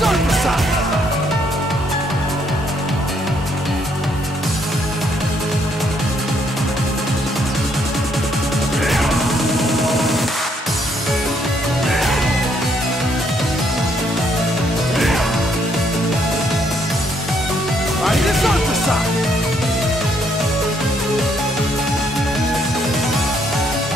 for good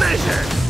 measure!